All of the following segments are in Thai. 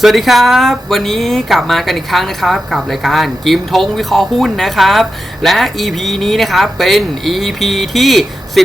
สวัสดีครับ วันนี้กลับมากันอีกครั้งนะครับกับรายการกิมทงวิเคราะห์หุ้นนะครับ และ EP นี้นะครับเป็น EP ที่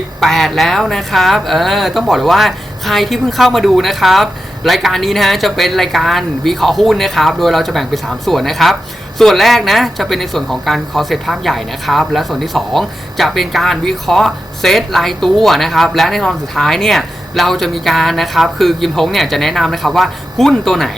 18 แล้วนะครับเออต้องบอกเลยว่าใครที่เพิ่งเข้ามาดูนะครับ รายการนี้นะฮะจะเป็นรายการวิเคราะห์หุ้นนะครับ โดยเราจะแบ่งเป็น3ส่วนนะครับส่วนแรกนะจะเป็นในส่วนของการวิเคราะห์เซตภาพใหญ่นะครับ และส่วนที่ 2 จะเป็นการวิเคราะห์เซตรายตัวนะครับ และในตอนสุดท้ายเนี่ย เราจะมีการนะครับคือกิมทงเนี่ยจะแนะนำนะครับว่าหุ้นตัวไหน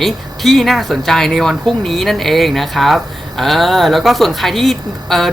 ที่น่าสนใจในวันพรุ่งนี้นั่นเองนะครับเออแล้วก็ส่วนใครที่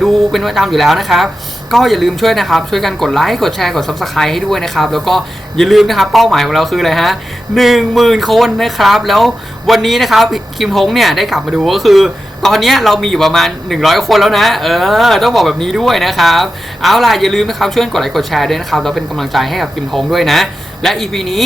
ดูเป็นประจำอยู่แล้วนะครับ ก็อย่าลืมช่วยนะครับ ช่วยกันกดไลค์กดแชร์กด subscribe ให้ด้วยนะครับ แล้วก็อย่าลืมนะครับเป้าหมายของเราคืออะไรฮะหนึ่งหมื่นคนนะครับ แล้ววันนี้นะครับคิมทงเนี่ยได้กลับมาดูก็คือ ตอนนี้เรามีอยู่ประมาณ 100 คนแล้วนะ เออ ต้องบอกแบบนี้ด้วยนะครับ เอาล่ะอย่าลืมนะครับช่วยกดไลค์กดแชร์ด้วยนะครับแล้วเป็นกำลังใจให้กับกิมทงด้วยนะ และ EP นี้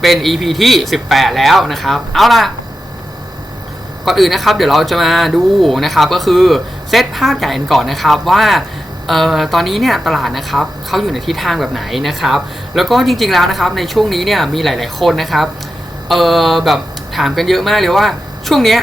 เป็น EP ที่ 18 แล้วนะครับ เอาล่ะก่อนอื่นนะครับ เดี๋ยวเราจะมาดูนะครับ ก็คือเซตภาพใหญ่กันก่อนนะครับว่าออตอนนี้เนี่ยตลาดนะครับเขาอยู่ในทิศทางแบบไหนนะครับ แล้วก็จริงๆแล้วนะครับในช่วงนี้เนี่ยมีหลาย ๆคนนะครับเออแบบถามกันเยอะมากเลยว่าช่วงเนี้ย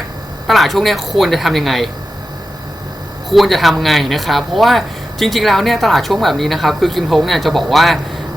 ตลาดช่วงเนี้ยควรจะทำยังไง ควรจะทำไงนะครับ เพราะว่าจริง ๆ แล้วเนี่ยตลาดช่วงแบบนี้นะครับ คือคิมทงเนี่ยจะบอกว่า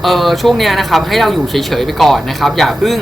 เออช่วงเนี้ยนะครับให้เราอยู่เฉยๆไปก่อนนะครับอย่าเพิ่ง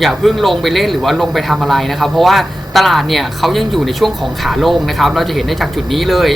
อย่าเพิ่งลงไปเล่นหรือว่าลงไปทำอะไรนะครับ เพราะว่าตลาดเนี่ยเขายังอยู่ในช่วงของขาลงนะครับ เราจะเห็นได้จากจุดนี้เลย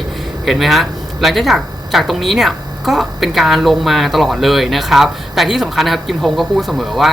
เห็นไหมฮะหลังจากจากจากตรงนี้เนี่ยก็เป็นการลงมาตลอดเลยนะครับ แต่ที่สำคัญนะครับกิมทงก็พูดเสมอว่า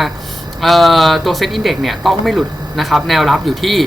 เอ่อตัวเซ็ตอินเด็กซ์เนี่ยต้องไม่หลุดนะครับแนวรับอยู่ที่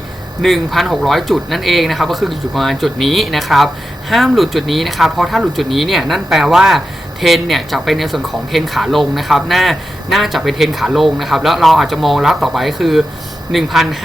1,600 จุดนั่นเองนะครับก็คืออยู่ประมาณจุดนี้นะครับห้ามหลุดจุดนี้นะครับเพราะถ้าหลุดจุดนี้เนี่ยนั่นแปลว่าเทนเนี่ยจะเป็นในส่วนของเทนขาลงนะครับน่าน่าจะเป็นเทนขาลงนะครับแล้วเราอาจจะมองรับต่อไปคือ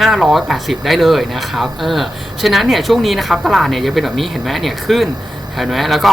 1,580 ได้เลยนะครับเออฉะนั้นเนี่ยช่วงนี้นะครับตลาดเนี่ยจะเป็นแบบนี้เห็นไหมเนี่ยขึ้นเห็นไหมแล้วก็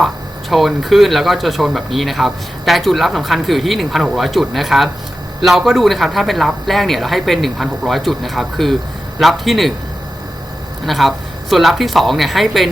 ชนขึ้นแล้วก็จะชนแบบนี้นะครับแต่จุดรับสำคัญคืออยู่ที่ 1,600 จุดนะครับเราก็ดูนะครับถ้าเป็นรับแรกเนี่ยเราให้เป็น 1,600 จุดนะครับคือรับที่ 1 นะครับ ส่วนรับที่2เนี่ยให้เป็น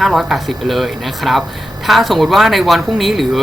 1,580 ไปเลยนะครับ ถ้าสมมุติว่าในวันพรุ่งนี้หรือ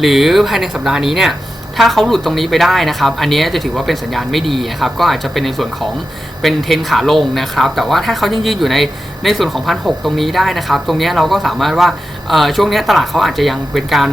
หรือภายในสัปดาห์นี้เนี่ยถ้าเขาหลุดตรงนี้ไปได้นะครับ อันนี้จะถือว่าเป็นสัญญาณไม่ดีนะครับ ก็อาจจะเป็นในส่วนของเป็นเทนขาลงนะครับ แต่ว่าถ้าเขายังยืนอยู่ในในส่วนของพันหตรงนี้ได้นะครับ ตรงนี้เราก็สามารถว่าเอ่อช่วงนี้ตลาดเขาอาจจะยังเป็นการ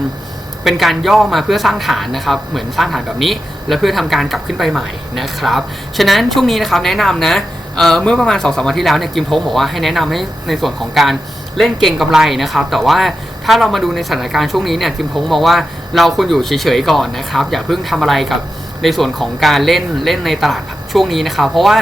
เป็นการย่อมาเพื่อสร้างฐานนะครับ เหมือนสร้างฐานแบบนี้ แล้วเพื่อทำการกลับขึ้นไปใหม่นะครับ ฉะนั้นช่วงนี้นะครับแนะนำนะ เอ่อเมื่อประมาณ2อสวันที่แล้วเนี่ยกิมโทงบอกว่าให้แนะนำให้ในส่วนของการเล่นเก่งกำไรนะครับ แต่ว่าถ้าเรามาดูในสถานการณ์ช่วงนี้เนี่ยกิมโทงมองว่าเราควรอยู่เฉยๆก่อนนะครับ อย่าเพิ่งทำอะไรกับในส่วนของการเล่นเล่นในตลาดช่วงนี้นะครับ เพราะว่า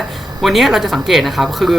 วันนี้เราจะสังเกตนะครับคือ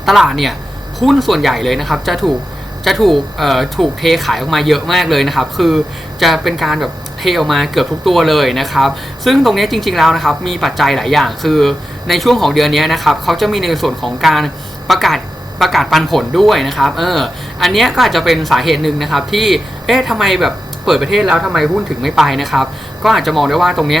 ตลาดเนี่ยหุ้นส่วนใหญ่เลยนะครับ จะถูกจะถูกเอ่อถูกเทขายออกมาเยอะมากเลยนะครับ คือจะเป็นการแบบเทออกมาเกือบทุกตัวเลยนะครับ ซึ่งตรงนี้จริงๆแล้วนะครับมีปัจจัยหลายอย่างคือในช่วงของเดือนนี้นะครับเขาจะมีในส่วนของการประกาศประกาศปันผลด้วยนะครับ เออ อันนี้ก็อาจจะเป็นสาเหตุหนึ่งนะครับที่ เอ๊ะทำไมแบบเปิดประเทศแล้วทำไมหุ้นถึงไม่ไปนะครับ ก็อาจจะมองได้ว่าตรงนี้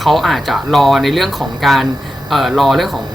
เขาอาจจะรอในเรื่องของการเอ่อรอเรื่องของ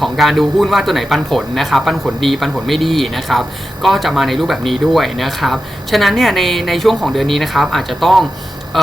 ของการดูหุ้นว่าตัวไหนปันผลนะครับปันผลดีปันผลไม่ดีนะครับ ก็จะมาในรูปแบบนี้ด้วยนะครับ ฉะนั้นเนี่ยในในช่วงของเดือนนี้นะครับอาจจะต้อง อ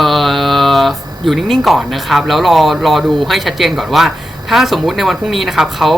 ออยู่นิ่งๆก่อนนะครับ แล้วรอรอดูให้ชัดเจนก่อนว่า ถ้าสมมุติในวันพรุ่งนี้นะครับเขา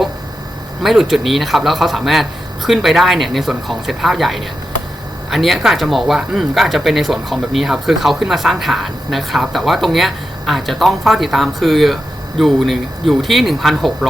ไม่หลุดจุดนี้นะครับ แล้วเขาสามารถขึ้นไปได้เนี่ยในส่วนของเซตภาพใหญ่เนี่ยอันนี้ก็อาจจะมองว่าอืมก็อาจจะเป็นในส่วนของแบบนี้ครับ คือเขาขึ้นมาสร้างฐานนะครับ แต่ว่าตรงเนี้ยอาจจะต้องเฝ้าติดตามคืออยู่หนึ่งอยู่ที่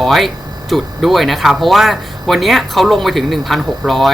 1,600 จุดด้วยนะครับ เพราะว่าวันนี้เขาลงไปถึง 1,600หกเอ่อ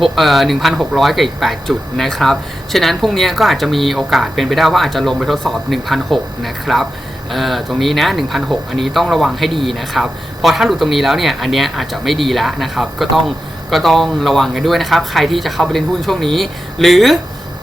1,600 กับอีก 8 จุดนะครับ ฉะนั้นพรุ่งนี้ก็อาจจะมีโอกาสเป็นไปได้ว่าอาจจะลงไปทดสอบ 1,600 นะครับเออตรงนี้นะ1,600อันนี้ต้องระวังให้ดีนะครับ พอถ้าหลุดตรงนี้แล้วเนี่ย อันเนี้ยอาจจะไม่ดีแล้วนะครับ ก็ต้องก็ต้องระวังกันด้วยนะครับ ใครที่จะเข้าไปเล่นหุ้นช่วงนี้ หรือ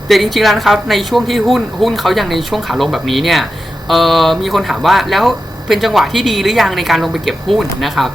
แต่จริงๆแล้วนะครับ ในช่วงที่หุ้นหุ้นเขายังในช่วงขาลงแบบนี้เนี่ยเออมีคนถามว่าแล้วเป็นจังหวะที่ดีหรือยังในการลงไปเก็บหุ้นนะครับ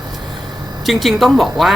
จริง ๆ ต้องบอกว่า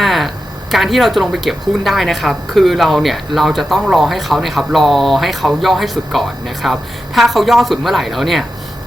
การที่เราจะลงไปเก็บหุ้นได้นะครับ คือเราเนี่ยเราจะต้องรอให้เขาเนี่ยครับรอให้เขาย่อให้สุดก่อนนะครับ ถ้าเขาย่อสุดเมื่อไหร่แล้วเนี่ย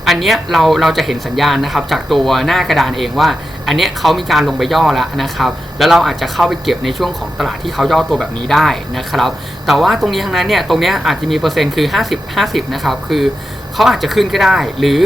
อันเนี้ยเราเราจะเห็นสัญญาณนะครับ จากตัวหน้ากระดานเองว่า อันเนี้ยเขามีการลงไปย่อแล้วนะครับ แล้วเราอาจจะเข้าไปเก็บในช่วงของตลาดที่เขาย่อตัวแบบนี้ได้นะครับ แต่ว่าตรงนี้ทั้งนั้นเนี่ยตรงเนี้ยอาจจะมีเปอร์เซ็นต์คือ 50 50นะครับคือเขาอาจจะขึ้นก็ได้ หรือ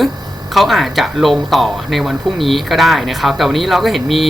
เขาอาจจะลงต่อในวันพรุ่งนี้ก็ได้นะครับ แต่วันนี้เราก็เห็นมี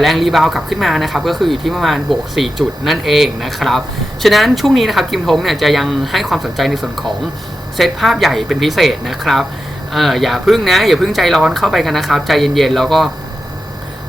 แรงรีบาวกลับขึ้นมานะครับ ก็คืออยู่ที่ประมาณบวก 4 จุดนั่นเองนะครับ ฉะนั้นช่วงนี้นะครับกิมทงเนี่ยจะยังให้ความสนใจในส่วนของเซตภาพใหญ่เป็นพิเศษนะครับอออย่าพึ่งนะ อย่าพึ่งใจร้อนเข้าไปกันนะครับ ใจเย็นๆแล้วก็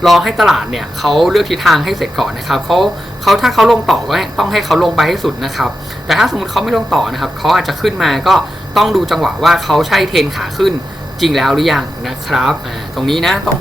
รอให้ตลาดเนี่ยเขาเลือกทิศทางให้เสร็จก่อนนะครับเขาเขาถ้าเขาลงต่อก็ต้องให้เขาลงไปให้สุดนะครับ แต่ถ้าสมมติเขาไม่ลงต่อนะครับเขาอาจจะขึ้นมาก็ต้องดูจังหวะว่าเขาใช่เทนขาขึ้น จริงแล้วหรือยังนะครับอ่าตรงนี้นะต้อง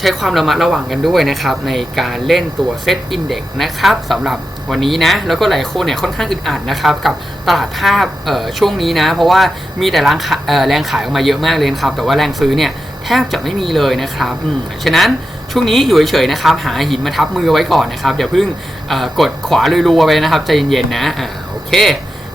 ใช้ความระมัดระวังกันด้วยนะครับ ในการเล่นตัวเซตอินเด็กนะครับสำหรับวันนี้นะ แล้วก็หลายคนเนี่ยค่อนข้างอึดอัดนะครับกับตลาดภาพเอ่อช่วงนี้นะ เพราะว่ามีแต่แรงขายเอ่อแรงขายออกมาเยอะมากเลยครับ แต่ว่าแรงซื้อเนี่ยแทบจะไม่มีเลยนะครับอืมฉะนั้นช่วงนี้อยู่เฉยๆนะครับ หาหินมาทับมือไว้ก่อนนะครับอย่าเพิ่งเอ่อกดขวารัวๆไปนะครับใจเย็นๆนะอ่าโอเค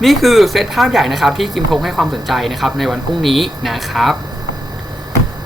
นี่คือเซตภาพใหญ่นะครับที่กิมทงให้ความสนใจนะครับในวันพรุ่งนี้นะครับ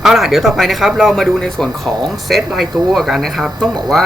เอาล่ะเดี๋ยวต่อไปนะครับ เรามาดูในส่วนของเซตรายตัวกันนะครับ ต้องบอกว่า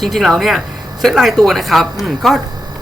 จริงๆแล้วเนี่ยเซตรายตัวนะครับอืมก็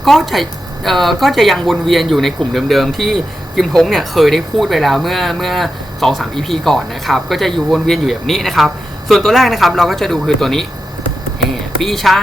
ก็จะเอ่อก็จะยังวนเวียนอยู่ในกลุ่มเดิมๆ ที่กิมทงเนี่ยเคยได้พูดไปแล้วเมื่อเมื่อ2อสาม EP ก่อนนะครับ ก็จะอยู่วนเวียนอยู่แบบนี้นะครับ ส่วนตัวแรกนะครับ เราก็จะดูคือตัวนี้เอปีชา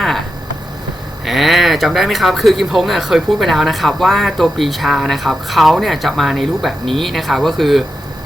อ่าจำได้ไหมครับ คือกิมพงเนี่ยเคยพูดไปแล้วนะครับว่าตัวปีชานะครับเขาเนี่ยจะมาในรูปแบบนี้นะครับ ก็คือ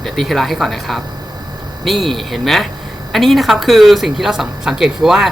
เดี๋ยวตีเทลาให้ก่อนนะครับ นี่เห็นไหมอันนี้นะครับคือสิ่งที่เราสังสังเกตคือว่า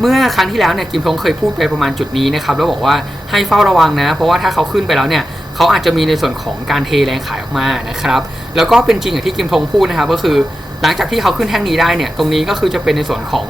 เมื่อครั้งที่แล้วเนี่ยกิมพงเคยพูดไปประมาณจุดนี้นะครับแล้วบอกว่าให้เฝ้าระวังนะ เพราะว่าถ้าเขาขึ้นไปแล้วเนี่ยเขาอาจจะมีในส่วนของการเทแรงขายออกมานะครับแล้วก็เป็นจริงอย่างที่กิมพงพูดนะครับก็คือหลังจากที่เขาขึ้นแท่งนี้ได้เนี่ยตรงนี้ก็คือจะเป็นในส่วนของ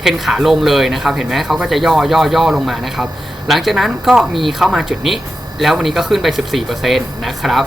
เทนขาลงเลยนะครับเห็นไหมเขาก็จะย่อย่อย่อลงมานะครับหลังจากนั้นก็มีเข้ามาจุดนี้ แล้ววันนี้ก็ขึ้นไป 14%นะครับ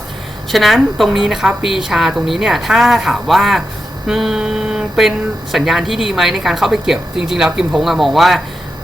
ฉะนั้นตรงนี้นะครับปีชาตรงนี้เนี่ยถ้าถามว่า อืมเป็นสัญญาณที่ดีไหมในการเข้าไปเก็บ จริง ๆ แล้วกิมพงอะมองว่า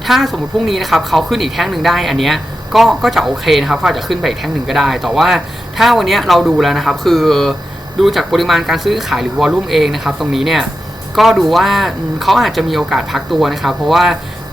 ถ้าสมมติพรุ่งนี้นะครับเขาขึ้นอีกแท่งหนึ่งได้อันเนี้ยก็ก็จะโอเคนะครับเขาอาจจะขึ้นไปอีกแท่งหนึ่งก็ได้ แต่ว่าถ้าวันนี้เราดูแล้วนะครับ คือดูจากปริมาณการซื้อขายหรือวอลลุ่มเองนะครับ ตรงนี้เนี่ยก็ดูว่าเขาอาจจะมีโอกาสพักตัวนะครับ เพราะว่า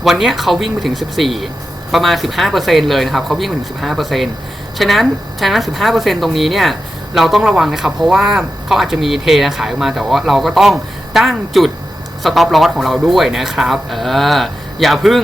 วันนี้เขาวิ่งไปถึง 14 ประมาณ 15%เลยนะครับเขาวิ่งไปถึง 15%ฉะนั้นฉะนั้น 15%ตรงนี้เนี่ย เราต้องระวังนะครับ เพราะว่าเขาอาจจะมีเทขายออกมาแต่ว่าเราก็ต้องตั้งจุดสต็อปลอสของเราด้วยนะครับเอออย่าพึ่ง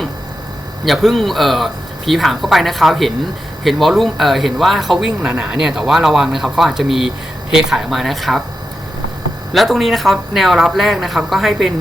อย่าพึ่งเอ่อผีผามเข้าไปนะครับ เห็นเห็นวอลลุ่มเอ่อเห็นว่าเขาวิ่งหนาๆเนี่ยแต่ว่าระวังนะครับเขาอาจจะมีเทขายออกมานะครับ แล้วตรงนี้นะครับแนวรับแรกนะครับก็ให้เป็น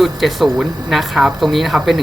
1.70 นะครับ ตรงนี้นะครับเป็น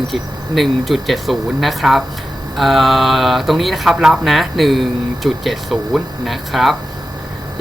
1.1.70 นะครับเอ่อตรงนี้นะครับรับนะ 1.70 นะครับ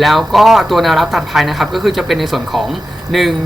แล้วก็ตัวแนวรับตัดภายนะครับก็คือจะเป็นในส่วนของ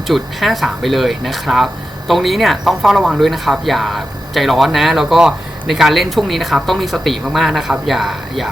1.53 ไปเลยนะครับ ตรงนี้เนี่ยต้องเฝ้าระวังด้วยนะครับ อย่าใจร้อนนะ แล้วก็ในการเล่นช่วงนี้นะครับ ต้องมีสติมากๆนะครับ อย่าอย่า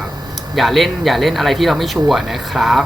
อย่าเล่นอย่าเล่นอะไรที่เราไม่ชัวร์นะครับ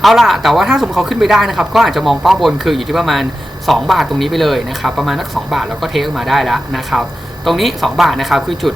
เอาล่ะ แต่ว่าถ้าสมมติเขาขึ้นไปได้นะครับ ก็อาจจะมองเป้าบนคืออยู่ที่ประมาณ 2 บาทตรงนี้ไปเลยนะครับ ประมาณนัก 2 บาทแล้วก็เทคมาได้แล้วนะครับ ตรงนี้ 2 บาทนะครับคือจุด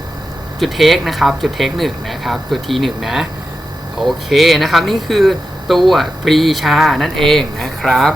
จุดเทคนะครับ จุดเทคหนึ่งนะครับจุดทีหนึ่งนะ โอเคนะครับ นี่คือ ตัวปรีชานั่นเองนะครับ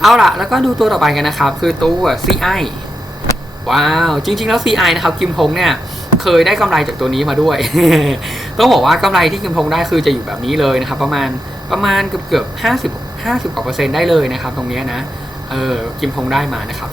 เอาล่ะ แล้วก็ดูตัวต่อไปกันนะครับ คือตัว CI ว้าว จริง ๆ แล้ว CI นะครับกิมพงเนี่ยเคยได้กำไรจากตัวนี้มาด้วย ต้องบอกว่ากำไรที่กิมพงได้คือจะอยู่แบบนี้เลยนะครับ ประมาณประมาณเกือบเกือบห้าสิบห้าสิบกว่าเปอร์เซ็นต์ได้เลยนะครับ ตรงนี้นะเออกิมพงได้มานะครับ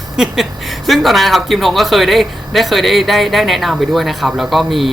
ซึ่งตอนนั้นครับกิมพงก็เคยได้ได้เคยได้ได้ได้แนะนำไปด้วยนะครับ แล้วก็มี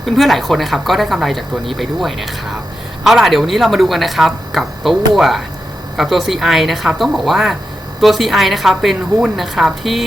เพื่อนๆหลายคนนะครับ ก็ได้กำไรจากตัวนี้ไปด้วยนะครับ เอาล่ะเดี๋ยววันนี้เรามาดูกันนะครับกับตัวกับตัว CI นะครับต้องบอกว่าตัว CI นะครับเป็นหุ้นนะครับที่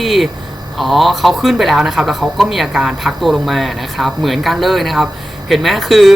อ๋อเขาขึ้นไปแล้วนะครับ แล้วเขาก็มีอาการพักตัวลงมานะครับ เหมือนกันเลยนะครับ เห็นไหมคือ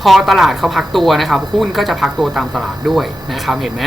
พอตลาดเขาพักตัวนะครับ หุ้นก็จะพักตัวตามตลาดด้วยนะครับ เห็นไหม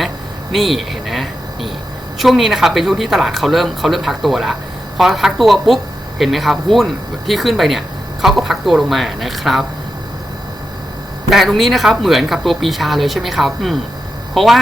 นี่เห็นไหมนี่ช่วงนี้นะครับเป็นช่วงที่ตลาดเขาเริ่มเขาเริ่มพักตัวแล้วพอพักตัวปุ๊บเห็นไหมครับ หุ้นที่ขึ้นไปเนี่ยเขาก็พักตัวลงมานะครับ แต่ตรงนี้นะครับเหมือนกับตัวปีชาเลยใช่ไหมครับ อืมเพราะว่า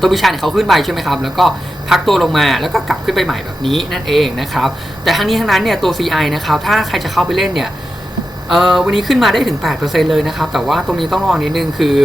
ตัวปีชาเนี่ยเขาขึ้นไปใช่ไหมครับ แล้วก็พักตัวลงมาแล้วก็กลับขึ้นไปใหม่แบบนี้นั่นเองนะครับ แต่ทั้งนี้ทั้งนั้นเนี่ยตัว CI นะครับถ้าใครจะเข้าไปเล่นเนี่ยเออวันนี้ขึ้นมาได้ถึง 8%เลยนะครับ แต่ว่าตรงนี้ต้องระวังนิดนึงคือ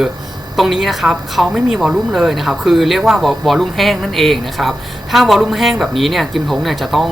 ตรงนี้นะครับเขาไม่มีวอลลุ่มเลยนะครับ คือเรียกว่าวอลลุ่มแห้งนั่นเองนะครับ ถ้าวอลลุ่มแห้งแบบนี้เนี่ยกิมทงเนี่ยจะต้อง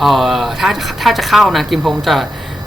เอ่อถ้าถ้าจะเข้านะกิมทงจะ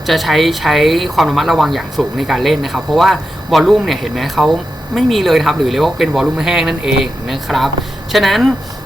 จะใช้ใช้ความระมัดระวังอย่างสูงในการเล่นนะครับ เพราะว่าวอลลุ่มเนี่ยเห็นไหมเขาไม่มีเลยครับหรือเรียกว่าเป็นวอลลุ่มแห้งนั่นเองนะครับ ฉะนั้น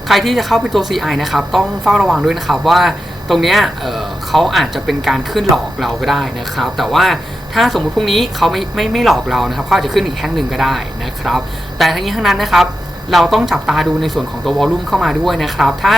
ใครที่จะเข้าไปตัว CI นะครับ ต้องเฝ้าระวังด้วยนะครับว่าตรงเนี้ยเเขาอาจจะเป็นการขึ้นหลอกเราก็ได้นะครับ แต่ว่าถ้าสมมุติพรุ่งนี้เขาไม่ไม่ไม่หลอกเรานะครับเขาอาจจะขึ้นอีกแท่งหนึ่งก็ได้นะครับ แต่ทั้งนี้ทั้งนั้นนะครับ เราต้องจับตาดูในส่วนของตัววอลลุ่มเข้ามาด้วยนะครับ ถ้า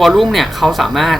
วอลลุ่มเนี่ยเขาสามารถ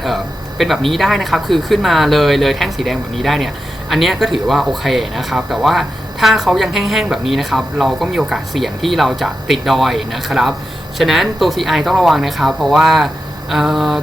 เป็นแบบนี้ได้นะครับ คือขึ้นมาเลยเลยแท่งสีแดงแบบนี้ได้เนี่ย อันนี้ก็ถือว่าโอเคนะครับ แต่ว่าถ้าเขายังแห้งๆแบบนี้นะครับ เราก็มีโอกาสเสี่ยงที่เราจะติดดอยนะครับ ฉะนั้นตัว CI ต้องระวังนะครับ เพราะว่า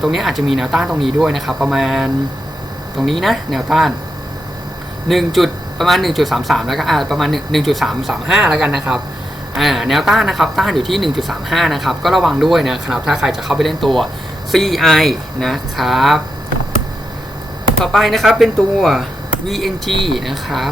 ตรงนี้อาจจะมีแนวต้านตรงนี้ด้วยนะครับ ประมาณตรงนี้นะแนวต้าน 1 จุดประมาณ 1.33 แล้วก็ประมาณ 1.335 แล้วกันนะครับแนวต้านนะครับต้านอยู่ที่ 1.35 นะครับ ก็ระวังด้วยนะครับ ถ้าใครจะเข้าไปเล่นตัว CI นะครับ ต่อไปนะครับเป็นตัว VNG นะครับ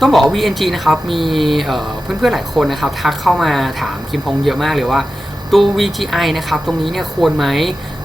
ต้องบอกว่า VNG นะครับมีเพื่อนๆหลายคนนะครับทักเข้ามาถามคิมพงเยอะมากเลยว่าตัว VGI นะครับตรงนี้เนี่ยควรไหม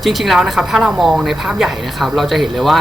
จริง ๆแล้วนะครับถ้าเรามองในภาพใหญ่นะครับเราจะเห็นเลยว่า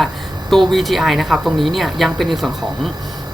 ตัว VGI นะครับตรงนี้เนี่ยยังเป็นในส่วนของ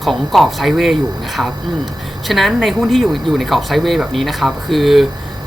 ของกรอบไซเวย์อยู่นะครับอืฉะนั้นในหุ้นที่อยู่อยู่ในกรอบไซเวย์แบบนี้นะครับคือ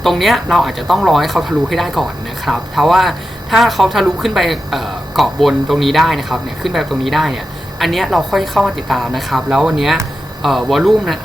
ตรงเนี้ยเราอาจจะต้องรอให้เขาทะลุให้ได้ก่อนนะครับ เพราะว่าถ้าเขาทะลุขึ้นไปเกาะบนตรงนี้ได้นะครับเนี่ยขึ้นไปตรงนี้ได้เนี่ยอันเนี้ยเราค่อยเข้ามาติดตามนะครับ แล้ววันเนี้ยวอลลุ่มนะ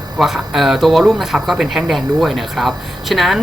ตัววอลลุ่มนะครับก็เป็นแท่งแดงด้วยนะครับ ฉะนั้น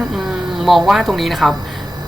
มองว่าตรงนี้นะครับ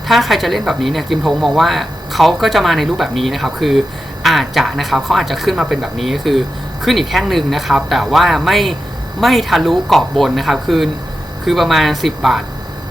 ถ้าใครจะเล่นแบบนี้เนี่ยกิมทงมองว่าเขาก็จะมาในรูปแบบนี้นะครับ คืออาจจะนะครับเขาอาจจะขึ้นมาเป็นแบบนี้คือขึ้นอีกแท่งหนึ่งนะครับ แต่ว่าไม่ไม่ทะลุกรอบบนนะครับ คือคือประมาณ 10 บาท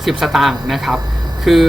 10 สตางค์นะครับ คือ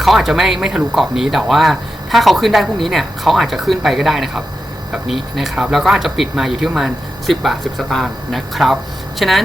เขาอาจจะไม่ไม่ทะลุกรอบนี้แต่ว่าถ้าเขาขึ้นได้พรุ่งนี้เนี่ยเขาอาจจะขึ้นไปก็ได้นะครับ แบบนี้นะครับ แล้วก็อาจจะปิดมาอยู่ที่ประมาณ 10 บาท 10 สตางค์นะครับ ฉะนั้น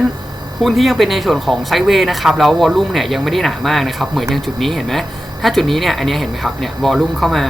หุ้นที่ยังเป็นในส่วนของไซเวย์นะครับแล้ววอลลุ่มเนี่ยยังไม่ได้หนามากนะครับ เหมือนอย่างจุดนี้เห็นไหมถ้าจุดนี้เนี่ยอันนี้เห็นไหมครับเนี่ยวอลลุ่มเข้ามา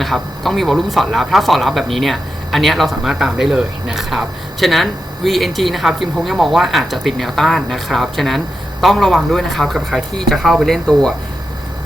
นะครับต้องมีวอลลุ่มสอดรับ ถ้าสอดรับแบบนี้เนี่ยอันนี้เราสามารถตามได้เลยนะครับ ฉะนั้น VNG นะครับคิมพงยังมองว่าอาจจะติดแนวต้านนะครับ ฉะนั้น ต้องระวังด้วยนะครับกับใครที่จะเข้าไปเล่นตัว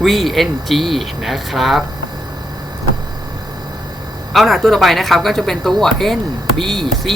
VNG นะครับ เอาล่ะตัวต่อไปนะครับก็จะเป็นตัว NBC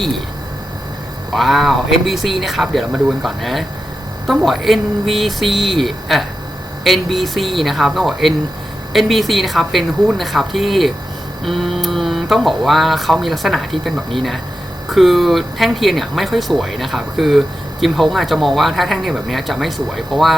ว้าว NBC นะครับ เดี๋ยวเรามาดูกันก่อนนะ ต้องบอก NBC อะ NBC นะครับต้องบอก N NBC นะครับเป็นหุ้นนะครับที่ต้องบอกว่าเขามีลักษณะที่เป็นแบบนี้นะ คือแท่งเทียนเนี่ยไม่ค่อยสวยนะครับ คือ กิมทงอาจจะมองว่าถ้าแท่งเทียนแบบนี้จะไม่สวย เพราะว่า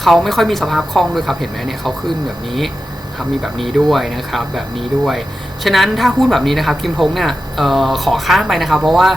เขาไม่ค่อยมีสภาพคล่องด้วยครับเห็นไหมเนี่ยเขาขึ้นแบบนี้ครับมีแบบนี้ด้วยนะครับแบบนี้ด้วย ฉะนั้นถ้าหุ้นแบบนี้นะครับกิมทงเนี่ยออขอข้ามไปนะครับ เพราะว่า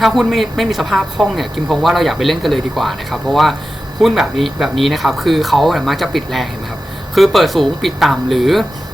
ถ้าหุ้นไม่ไม่มีสภาพคล่องเนี่ยกิมพงว่าเราอยากไปเล่นกันเลยดีกว่านะครับเพราะว่าหุ้นแบบนี้แบบนี้นะครับคือเขาเนี่ยมักจะปิดแรงเห็นไหมครับคือเปิดสูงปิดต่ำหรือ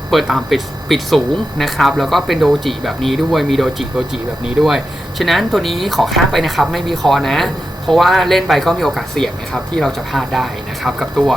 เปิดต่ำปิดปิดสูงนะครับ แล้วก็เป็นโดจิแบบนี้ด้วยมีโดจิโดจิแบบนี้ด้วย ฉะนั้นตัวนี้ขอข้ามไปนะครับ ไม่มีคอนะ ราะว่าเล่นไปก็มีโอกาสเสี่ยงนะครับที่เราจะพลาดได้นะครับกับตัว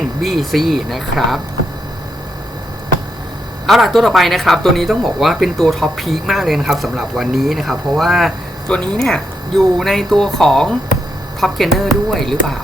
NBC นะครับเอาล่ะตัวต่อไปนะครับ ตัวนี้ต้องบอกว่าเป็นตัวท็อปพีคมากเลยนะครับสำหรับวันนี้นะครับ เพราะว่าตัวนี้เนี่ยอยู่ในตัวของท็อปเกนเนอร์ด้วยหรือเปล่า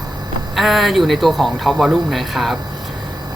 อ่าอยู่ในตัวของท็อปวอลลุ่มนะครับ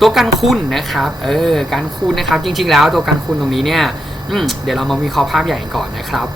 ตัวกันคุณนะครับเออกันคุณนะครับจริง ๆ แล้วตัวกันคุณตรงนี้เนี่ยอืมเดี๋ยวเรามาวิเคราะห์ภาพใหญ่ก่อนนะครับ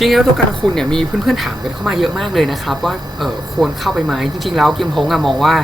จริงๆแล้วตัวกันคุณเนี่ยมีเพื่อนๆถามกันเข้ามาเยอะมากเลยนะครับ ว่าเออควรเข้าไปไหมจริง ๆ แล้วกิมพงอะมองว่า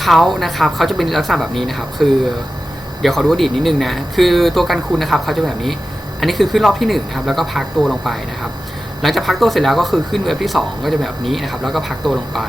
เขานะครับเขาจะเป็นลักษณะแบบนี้นะครับ คือ เดี๋ยวขอดูอดีตนิดนึงนะคือตัวกันคุณนะครับเขาจะแบบนี้ อันนี้คือขึ้นรอบที่1นะครับแล้วก็พักตัวลงไปนะครับ หลังจากพักตัวเสร็จแล้วก็คือขึ้นเว็บที่ 2 ก็จะแบบนี้นะครับ แล้วก็พักตัวลงไป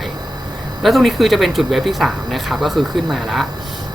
แล้วตรงนี้คือจะเป็นจุดเว็บที่3นะครับก็คือขึ้นมาแล้ว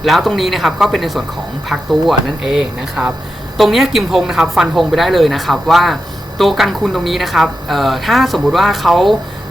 แล้วตรงนี้นะครับก็เป็นในส่วนของพักตัวนั่นเองนะครับ ตรงนี้กิมพงนะครับ ฟันธงไปได้เลยนะครับว่า ตัวกันคุณตรงนี้นะครับถ้าสมมุติว่าเขา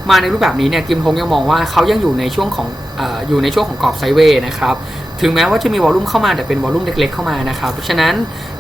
มาในรูปแบบนี้เนี่ยกิมพงยังมองว่าเขายังอยู่ในช่วงของออยู่ในช่วงของกรอบไซเวย์นะครับถึงแม้ว่าจะมีวอลลุ่มเข้ามาแต่เป็นวอลลุ่มเล็กๆเข้ามานะครับเพราะฉะนั้น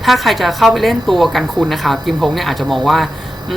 ถ้าใครจะเข้าไปเล่นตัวกันคุณนะครับกิมพงเนี่ยอาจจะมองว่าอ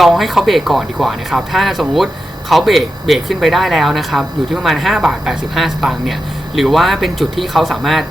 ลองให้เขาเบรกก่อนดีกว่านะครับถ้าสมมุติเขาเบรกเบรกขึ้นไปได้แล้วนะครับอยู่ที่ประมาณ5บาท85สตางค์เนี่ยหรือว่าเป็นจุดที่เขาสามารถ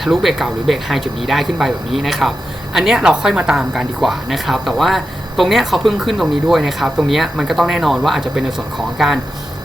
ทะลุเบรกเก่าหรือเบรกไฮจุดนี้ได้ขึ้นไปแบบนี้นะครับ อันเนี้ยเราค่อยมาตามกันดีกว่านะครับ แต่ว่าตรงเนี้ยเขาเพิ่งขึ้นตรงนี้ด้วยนะครับ ตรงเนี้ยมันก็ต้องแน่นอนว่าอาจจะเป็นในส่วนของการ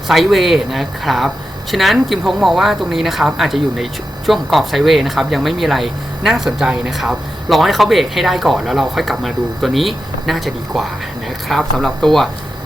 ไซด์เวย์นะครับ ฉะนั้นกิมทงมองว่าตรงนี้นะครับ อาจจะอยู่ในช่วงของกรอบไซเวย์นะครับ ยังไม่มีอะไรน่าสนใจนะครับ รอให้เขาเบรกให้ได้ก่อนแล้วเราค่อยกลับมาดูตัวนี้น่าจะดีกว่านะครับสำหรับตัว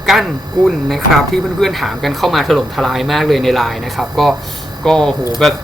กั้นกุลนะครับที่เพื่อนๆถามกันเข้ามาถล่มทลายมากเลยในไลน์นะครับ ก็ก็โหแบบ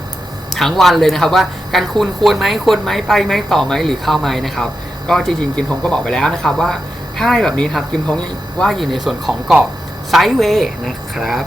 ทั้งวันเลยนะครับว่าการคุณควรไหมควรไหมไปไหมต่อไหมหรือเข้าไหมนะครับก็จริงๆกิมทงก็บอกไปแล้วนะครับว่าถ้าแบบนี้ครับกิมทงว่าอยู่ในส่วนของกรอบไซด์เวย์นะครับ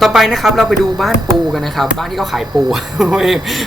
ต่อไปนะครับเราไปดูบ้านปูกันนะครับ บ้านที่เขาขายปูไม่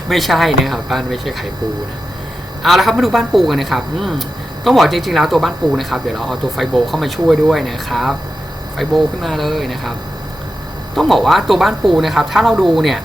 ไม่ใช่นะครับ บ้านไม่ใช่ขายปูนะเอาละครับมาดูบ้านปูกันนะครับอืต้องบอกจริงๆแล้วตัวบ้านปูนะครับเดี๋ยวเราเอาตัวไฟโบเข้ามาช่วยด้วยนะครับไฟโบขึ้นมาเลยนะครับ ต้องบอกว่าตัวบ้านปูนะครับ ถ้าเราดูเนี่ย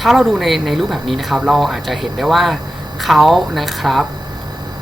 ถ้าเราดูในในรูปแบบนี้นะครับ เราอาจจะเห็นได้ว่าเขานะครับ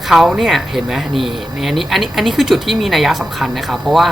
เขาเนี่ยเห็นไหมนี่นี่อันนี้อันนี้อันนี้คือจุดที่มีนัยสำคัญนะครับ เพราะว่า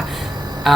เ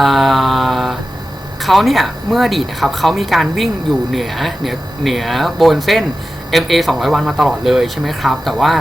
เขาเนี่ยเมื่ออดีตนะครับเขามีการวิ่งอยู่เหนือเหนือเหนือบนเส้น MA 200 วันมาตลอดเลยใช่ไหมครับ แต่ว่า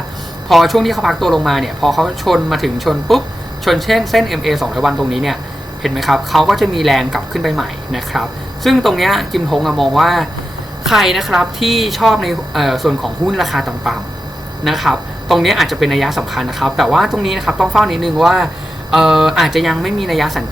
พอช่วงที่เขาพักตัวลงมาเนี่ย พอเขาชนมาถึงชนปุ๊บชนเช่นเส้น MA 200 วันตรงนี้เนี่ยเห็นไหมครับเขาก็จะมีแรงกลับขึ้นไปใหม่นะครับ ซึ่งตรงเนี้ยกิมทงอะมองว่า ใครนะครับที่ชอบในส่วนของหุ้นราคาต่ำๆนะครับ ตรงนี้อาจจะเป็นนัยสำคัญนะครับ แต่ว่าตรงนี้นะครับต้องเฝ้านิดนึงว่าอาจจะยังไม่มีนัยสัญ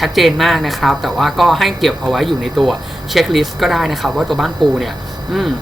ชัดเจนมากนะครับ แต่ว่าก็ให้เก็บเอาไว้อยู่ในตัวเช็คลิสต์ก็ได้นะครับ ว่าตัวบ้านปูเนี่ย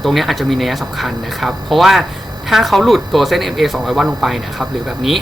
ตรงนี้อาจจะมีนัยสำคัญนะครับ เพราะว่าถ้าเขาหลุดตัวเส้น MA 200 วันลงไปนะครับ หรือแบบนี้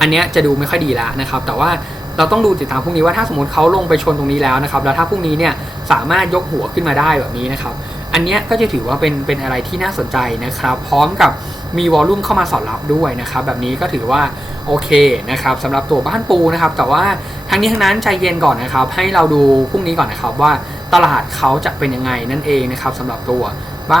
อันเนี้ยจะดูไม่ค่อยดีแล้วนะครับ แต่ว่าเราต้องดูติดตามพรุ่งนี้ว่าถ้าสมมติเขาลงไปชนตรงนี้แล้วนะครับ แล้วถ้าพรุ่งนี้เนี่ยสามารถยกหัวขึ้นมาได้แบบนี้นะครับ อันนี้ก็จะถือว่าเป็นเป็นอะไรที่น่าสนใจนะครับ พร้อมกับมีวอลลุ่มเข้ามาสอดรับด้วยนะครับ แบบนี้ก็ถือว่าโอเคนะครับสำหรับตัวบ้านปูนะครับ แต่ว่าทั้งนี้ทั้งนั้นใจเย็นก่อนนะครับ ให้เราดูพรุ่งนี้ก่อนนะครับว่าตลาดเขาจะเป็นยังไงนั่นเองนะครับสำหรับตัวบ้า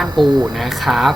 นปูนะครับ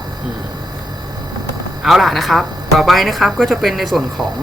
เอาล่ะนะครับ ต่อไปนะครับก็จะเป็นในส่วนของ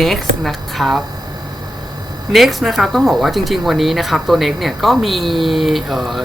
next นะครับ next นะครับต้องบอกว่าจริง ๆ วันนี้นะครับตัว next เนี่ยก็มี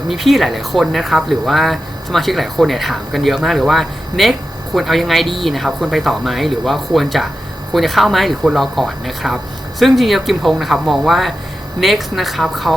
มีพี่หลาย ๆ คนนะครับ หรือว่าสมาชิกหลายคนเนี่ยถามกันเยอะมากเลยว่า next ควรเอายังไงดีนะครับควรไปต่อไหมหรือว่าควรจะควรจะเข้าไหมหรือควรรอก่อนนะครับ ซึ่งจริงๆกิมพงนะครับมองว่า next นะครับเขา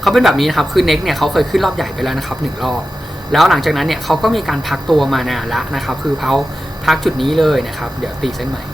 เขาเป็นแบบนี้นะครับคือ next เนี่ยเขาเคยขึ้นรอบใหญ่ไปแล้วนะครับหนึ่งรอบแล้วหลังจากนั้นเนี่ยเขาก็มีการพักตัวมานานละนะครับ คือเขาพักจุดนี้เลยนะครับ เดี๋ยวตีเส้นใหม่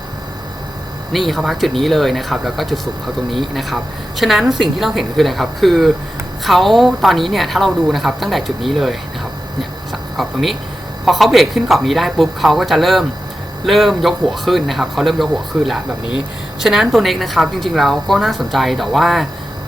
นี่เขาพักจุดนี้เลยนะครับแล้วก็จุดสูงเขาตรงนี้นะครับฉะนั้นสิ่งที่เราเห็นคืออะไรครับคือเขาตอนนี้เนี่ยถ้าเราดูนะครับตั้งแต่จุดนี้เลยนะครับเนี่ยกรอบตรงนี้ พอเขาเบรกขึ้นกรอบนี้ได้ปุ๊บเขาก็จะเริ่มเริ่มยกหัวขึ้นนะครับเขาเริ่มยกหัวขึ้นแล้วแบบนี้ ฉะนั้นตัวเน็กนะครับจริงๆแล้วก็น่าสนใจแต่ว่า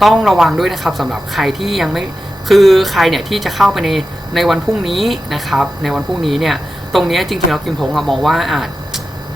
ต้องระวังด้วยนะครับสำหรับใครที่ยังไม่คือใครเนี่ยที่จะเข้าไปในในวันพรุ่งนี้นะครับในวันพรุ่งนี้เนี่ยตรงนี้จริงๆแล้วกิมพงมองว่าอาจ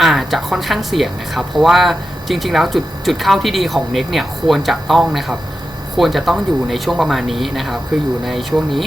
อาจจะค่อนข้างเสี่ยงนะครับ เพราะว่าจริง ๆ แล้วจุดจุดเข้าที่ดีของเน็กเนี่ยควรจะต้องนะครับ ควรจะต้องอยู่ในช่วงประมาณนี้นะครับ คืออยู่ในช่วงนี้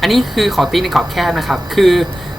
อันนี้คือขอตีในกรอบแคบนะครับ คือ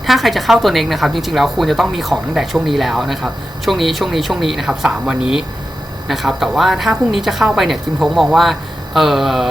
ถ้าใครจะเข้าตัวเน็กนะครับ จริง ๆ แล้วควรจะต้องมีของตั้งแต่ช่วงนี้แล้วนะครับ ช่วงนี้ช่วงนี้ช่วงนี้นะครับสามวันนี้นะครับ แต่ว่าถ้าพรุ่งนี้จะเข้าไปเนี่ยกิมพงมองว่าเอ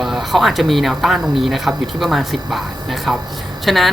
อเขาอาจจะมีแนวต้านตรงนี้นะครับ อยู่ที่ประมาณ 10 บาทนะครับ ฉะนั้น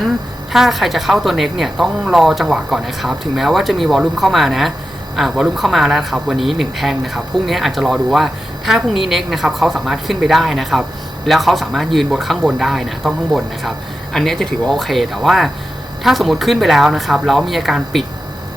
ถ้าใครจะเข้าตัวเน็กเนี่ยต้องรอจังหวะก่อนนะครับ ถึงแม้ว่าจะมีวอลลุ่มเข้ามานะอ่าวอลลุ่มเข้ามาแล้วครับวันนี้ 1 แท่งนะครับพรุ่งนี้อาจจะรอดูว่าถ้าพรุ่งนี้เน็กนะครับเขาสามารถขึ้นไปได้นะครับแล้วเขาสามารถยืนบนข้างบนได้นะต้องข้างบนนะครับอันนี้จะถือว่าโอเค แต่ว่าถ้าสมมติขึ้นไปแล้วนะครับแล้วมีอาการปิด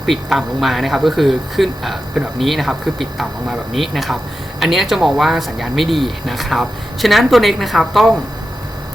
ปิดต่ำลงมานะครับก็คือขึ้นเอ่อเป็นแบบนี้นะครับคือปิดต่ำลงมาแบบนี้นะครับอันนี้จะมองว่าสัญญาณไม่ดีนะครับฉะนั้นตัวเน็กนะครับต้อง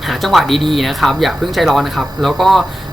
หาจังหวะดีๆนะครับ อย่าเพิ่งใจร้อนนะครับ แล้วก็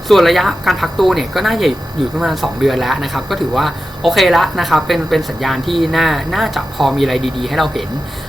ส่วนระยะการพักตัวเนี่ยก็น่าจะอยู่ประมาณ 2 เดือนแล้วนะครับ ก็ถือว่าโอเคแล้วนะครับ เป็นเป็นสัญญาณที่น่าน่าจะพอมีอะไรดีๆ ให้เราเห็น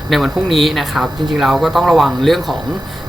ในวันพรุ่งนี้นะครับ จริงๆเราก็ต้องระวังเรื่องของ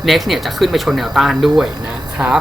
next เนี่ยจะขึ้นไปชนแนวต้านด้วยนะครับ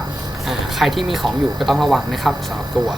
ใครที่มีของอยู่ก็ต้องระวังนะครับสำหรับตัว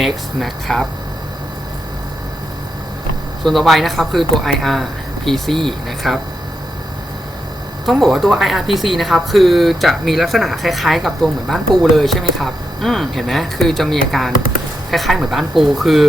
next นะครับ ส่วนต่อไปนะครับคือตัว IR PC นะครับ ต้องบอกว่าตัว IRPC นะครับ คือจะมีลักษณะคล้ายๆ กับตัวเหมือนบ้านปูเลยใช่ไหมครับ อืมเห็นไหมคือจะมีอาการคล้ายๆ เหมือนบ้านปูคือ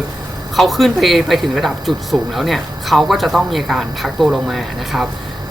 เขาขึ้นไปไปถึงระดับจุดสูงแล้วเนี่ยเขาก็จะต้องมีอาการพักตัวลงมานะครับ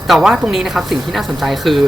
แต่ว่าตรงนี้นะครับสิ่งที่น่าสนใจคือ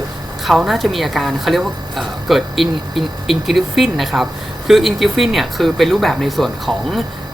เขาน่าจะมีอาการเขาเรียกว่าเอ่อเกิดอินอินอินกิริฟินนะครับ คืออินกิริฟินเนี่ยคือเป็นรูปแบบในส่วนของ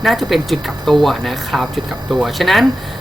น่าจะเป็นจุดกลับตัวนะครับ จุดกลับตัว ฉะนั้นเอ่อ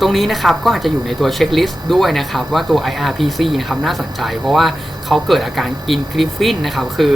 ตรงนี้นะครับก็อาจจะอยู่ในตัวเช็คลิสต์ด้วยนะครับว่าตัว IRPC นะครับน่าสนใจ เพราะว่าเขาเกิดอาการอินกริฟฟินนะครับคือ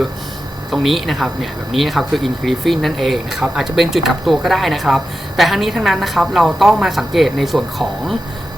ตรงนี้นะครับเนี่ยแบบนี้นะครับคือ increasing นั่นเองนะครับอาจจะเป็นจุดกลับตัวก็ได้นะครับ แต่ทั้งนี้ทั้งนั้นนะครับเราต้องมาสังเกตในส่วนของ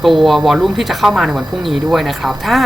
ตัววอลลุ่มที่จะเข้ามาในวันพรุ่งนี้ด้วยนะครับ ถ้า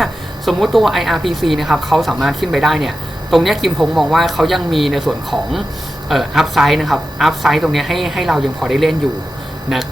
สมมุติตัว IRPC นะครับเขาสามารถขึ้นไปได้เนี่ยตรงนี้ยกิมพงมองว่าเขายังมีในส่วนของเอ่ออัพไซด์นะครับอัพไซด์ตรงนี้ให้ให้เรายังพอได้เล่นอยู่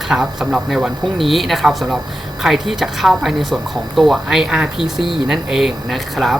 นะครับสำหรับในวันพรุ่งนี้นะครับสำหรับใครที่จะเข้าไปในส่วนของตัว IRPC นั่นเองนะครับ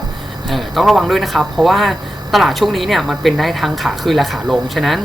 ต้องระวังด้วยนะครับ เพราะว่าตลาดช่วงนี้เนี่ยมันเป็นได้ทั้งขาขึ้นและขาลง ฉะนั้น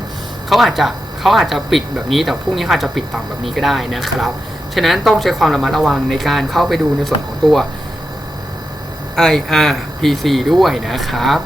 เขาอาจจะเขาอาจจะปิดแบบนี้แต่พรุ่งนี้เขาอาจจะปิดต่ำแบบนี้ก็ได้นะครับ ฉะนั้นต้องใช้ความระมัดระวังในการเข้าไปดูในส่วนของตัว IRPC ด้วยนะครับ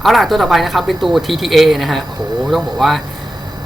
เอาล่ะตัวต่อไปนะครับเป็นตัว TTA นะฮะโหต้องบอกว่า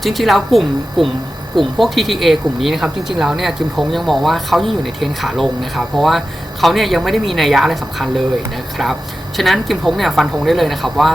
จริงๆแล้วกลุ่มกลุ่ม กลุ่มพวก TTA กลุ่มนี้นะครับจริงๆแล้วเนี่ยจิมทงยังมองว่าเขายังอยู่ในเทรนขาลงนะครับเพราะว่าเขาเนี่ยยังไม่ได้มีนัยยะอะไรสำคัญเลยนะครับฉะนั้นจิมทงเนี่ยฟันธงได้เลยนะครับว่า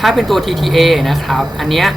ถ้าเป็นตัว TTA นะครับอันเนี้ย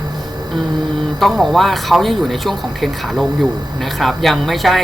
ต้องมองว่าเขายังอยู่ในช่วงของเทรนขาลงอยู่นะครับยังไม่ใช่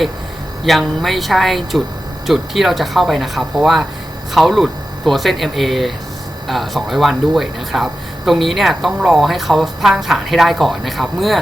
ยังไม่ใช่จุดจุดที่เราจะเข้าไปนะครับ เพราะว่าเขาหลุดตัวเส้น MA เอ่อ200 วันด้วยนะครับ ตรงนี้เนี่ยต้องรอให้เขาสร้างฐานให้ได้ก่อนนะครับ เมื่อ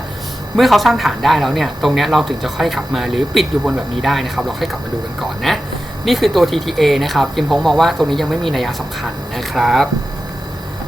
เมื่อเขาสร้างฐานได้แล้วเนี่ย ตรงนี้เราถึงจะค่อยกลับมาหรือปิดอยู่บนแบบนี้ได้นะครับ เราค่อยกลับมาดูกันก่อนนะ นี่คือตัว TTA นะครับกิมพงมองว่าตรงนี้ยังไม่มีนัยสำคัญนะครับ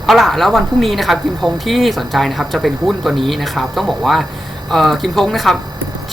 เอาล่ะแล้ววันพรุ่งนี้นะครับกิมพงที่สนใจนะครับจะเป็นหุ้นตัวนี้นะครับ ต้องบอกว่าเออกิมพงนะครับ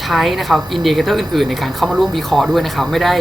ใช้นะครับอินดิเคเตอร์อื่นๆ ในการเข้ามาร่วมวิเคราะห์ด้วยนะครับ ไม่ได้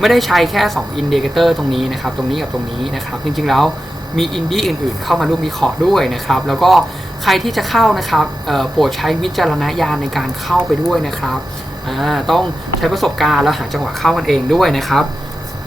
ไม่ได้ใช้แค่2อินดิเคเตอร์ตรงนี้นะครับ ตรงนี้กับตรงนี้นะครับ จริงๆแล้ว มีอินดี้อื่นๆ เข้ามาร่วมวิเคราะห์ด้วยนะครับ แล้วก็ใครที่จะเข้านะครับโปรดใช้วิจารณญาณในการเข้าไปด้วยนะครับต้องใช้ประสบการณ์แล้วหาจังหวะเข้ากันเองด้วยนะครับ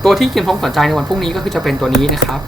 ตัวที่กิมพงสนใจในวันพรุ่งนี้ก็คือจะเป็นตัวนี้นะครับ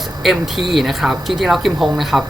SMT นะครับจริงๆแล้วกิมพงนะครับ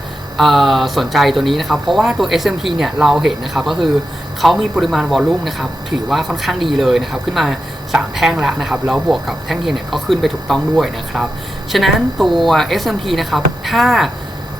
สนใจตัวนี้นะครับ เพราะว่าตัว SMT เนี่ยเราเห็นนะครับก็คือเขามีปริมาณวอลลุ่มนะครับถือว่าค่อนข้างดีเลยนะครับขึ้นมา 3 แท่งแล้วนะครับแล้วบวกกับแท่งเทียนเนี่ยก็ขึ้นไปถูกต้องด้วยนะครับฉะนั้นตัว SMT นะครับถ้า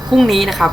พรุ่งนี้นะครับ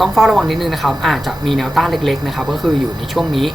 ต้องเฝ้าระวังนิดนึงนะครับ อาจจะมีแนวต้านเล็กๆนะครับก็คืออยู่ในช่วงนี้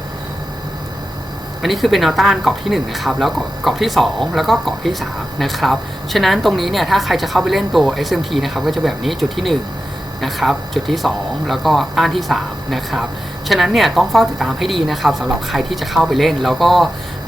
อันนี้คือเป็นแนวต้านกรอบที่1นะครับแล้วกรอบที่ 2 แล้วก็กรอบที่3นะครับฉะนั้นตรงนี้เนี่ยถ้าใครจะเข้าไปเล่นตัว SMT นะครับก็จะแบบนี้จุดที่ 1 นะครับ จุดที่ 2 แล้วก็ต้านที่3นะครับฉะนั้นเนี่ยต้องเฝ้าติดตามให้ดีนะครับสำหรับใครที่จะเข้าไปเล่น แล้วก็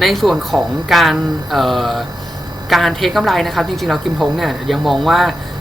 ในส่วนของการการเทคกำไรนะครับ จริงๆเรากิมทงเนี่ยยังมองว่า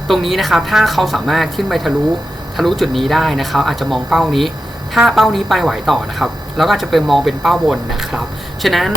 ตรงนี้นะครับถ้าเขาสามารถขึ้นไปทะลุทะลุจุดนี้ได้นะครับ อาจจะมองเป้านี้ ถ้าเป้านี้ไปไหวต่อนะครับแล้วก็อาจจะเป็นมองเป็นเป้าบนนะครับ ฉะนั้น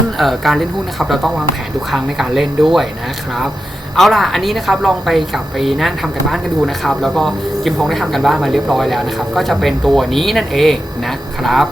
การเล่นหุ้นนะครับเราต้องวางแผนทุกครั้งในการเล่นด้วยนะครับ เอาล่ะอันนี้นะครับลองไปกลับไปนั่งทำกันบ้านกันดูนะครับ แล้วก็กิมพงได้ทำกันบ้านมาเรียบร้อยแล้วนะครับ ก็จะเป็นตัวนี้นั่นเองนะครับ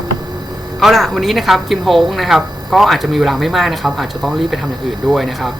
เอาล่ะวันนี้นะครับกิมพงนะครับก็อาจจะมีเวลาไม่มากนะครับ อาจจะต้องรีบไปทำอย่างอื่นด้วยนะครับ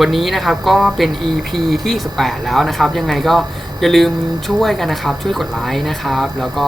วันนี้นะครับก็เป็น EP ที่ 18 แล้วนะครับ ยังไงก็อย่าลืมช่วยกันนะครับ ช่วยกดไลค์นะครับ แล้วก็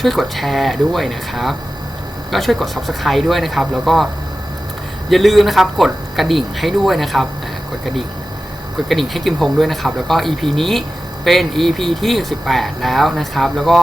ช่วยกดแชร์ด้วยนะครับ ก็ช่วยกด Subscribe ด้วยนะครับ แล้วก็อย่าลืมนะครับกดกระดิ่งให้ด้วยนะครับกดกระดิ่ง กดกระดิ่งให้กิมพงด้วยนะครับ แล้วก็ EP นี้เป็น EP ที่ 18 แล้วนะครับ แล้วก็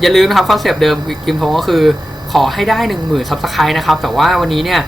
อย่าลืมนะครับคอนเซปต์เดิมกิมพงก็คือขอให้ได้ 1 0,000ซับสไครต์นะครับ แต่ว่าวันนี้เนี่ย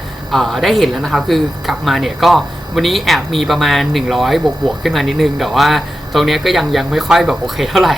ได้เห็นแล้วนะครับคือกลับมาเนี่ยก็วันนี้แอบมีประมาณ 100 บวกบวกขึ้นมานิดนึง แต่ว่าตรงนี้ก็ยังยังไม่ค่อยแบบโอเคเท่าไหร่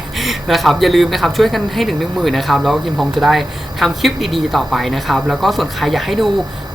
นะครับอย่าลืมนะครับช่วยกันให้ถึง1 0,000นะครับแล้วกิมพงจะได้ทำคลิปดีๆ ต่อไปนะครับแล้วก็ส่วนใครอยากให้ดู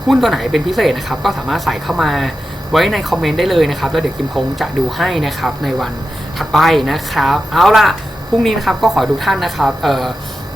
หุ้นตัวไหนเป็นพิเศษนะครับก็สามารถใส่เข้ามา ไว้ในคอมเมนต์ได้เลยนะครับ แล้วเดี๋ยวกิมพงจะดูให้นะครับในวันถัดไปนะครับ เอาล่ะพรุ่งนี้นะครับก็ขอทุกท่านนะครับ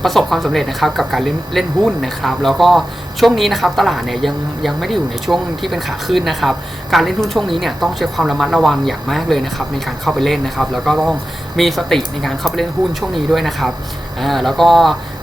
ประสบความสำเร็จนะครับกับการเล่นเล่นหุ้นนะครับ แล้วก็ช่วงนี้นะครับตลาดเนี่ยยังยังไม่ได้อยู่ในช่วงที่เป็นขาขึ้นนะครับ การเล่นหุ้นช่วงนี้เนี่ยต้องใช้ความระมัดระวังอย่างมากเลยนะครับในการเข้าไปเล่นนะครับ แล้วก็ต้องมีสติในการเข้าไปเล่นหุ้นช่วงนี้ด้วยนะครับอ่าแล้วก็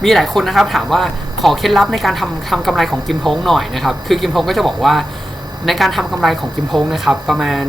มีหลายคนนะครับถามว่าขอเคล็ดลับในการทำทำกำไรของกิมพงหน่อยนะครับ คือกิมพงก็จะบอกว่า ในการทำกำไรของกิมพงนะครับ ประมาณ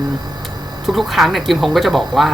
ทุกๆ ครั้งเนี่ยกิมพงก็จะบอกว่า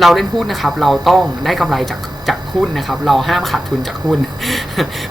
เราเล่นหุ้นนะครับ เราต้องได้กำไรจากจากหุ้นนะครับ เราห้ามขาดทุนจากหุ้น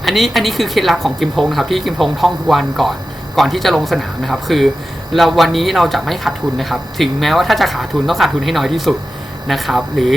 อันนี้อันนี้คือเคล็ดลับของกิมพงนะครับ ที่กิมพงท่องทุกวันก่อนก่อนที่จะลงสนามนะครับ คือ เราวันนี้เราจะไม่ขาดทุนนะครับ ถึงแม้ว่าถ้าจะขาดทุนต้องขาดทุนให้น้อยที่สุดนะครับ หรือ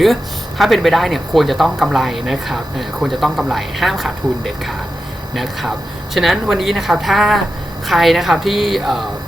ถ้าเป็นไปได้เนี่ยควรจะต้องกำไรนะครับควรจะต้องกำไรห้ามขาดทุนเด็ดขาดนะครับ ฉะนั้นวันนี้นะครับถ้า ใครนะครับที่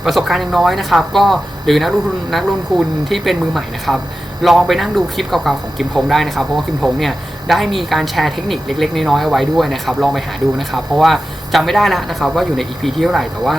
ประสบการณ์ยังน้อยนะครับ ก็หรือนักลงทุนนักลงทุนที่เป็นมือใหม่นะครับ ลองไปนั่งดูคลิปเก่าๆของกิมทงได้นะครับ เพราะว่ากิมทงเนี่ยได้มีการแชร์เทคนิคเล็ก ๆ น้อยๆเอาไว้ด้วยนะครับ ลองไปหาดูนะครับ เพราะว่าจำไม่ได้แล้วนะครับ ว่าอยู่ใน EP ที่เท่าไหร่แต่ว่า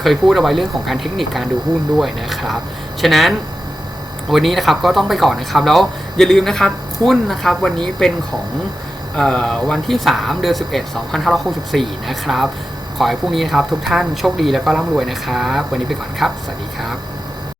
เคยพูดเอาไว้เรื่องของการเทคนิคการดูหุ้นด้วยนะครับ ฉะนั้นวันนี้นะครับก็ต้องไปก่อนนะครับ แล้วอย่าลืมนะครับหุ้นนะครับวันนี้เป็นของออวันที่ 3 เดือน11 2564 นะครับ ขอให้พรุ่งนี้นะครับทุกท่านโชคดีแล้วก็ร่ำรวยนะครับ วันนี้ไปก่อนครับ สวัสดีครับ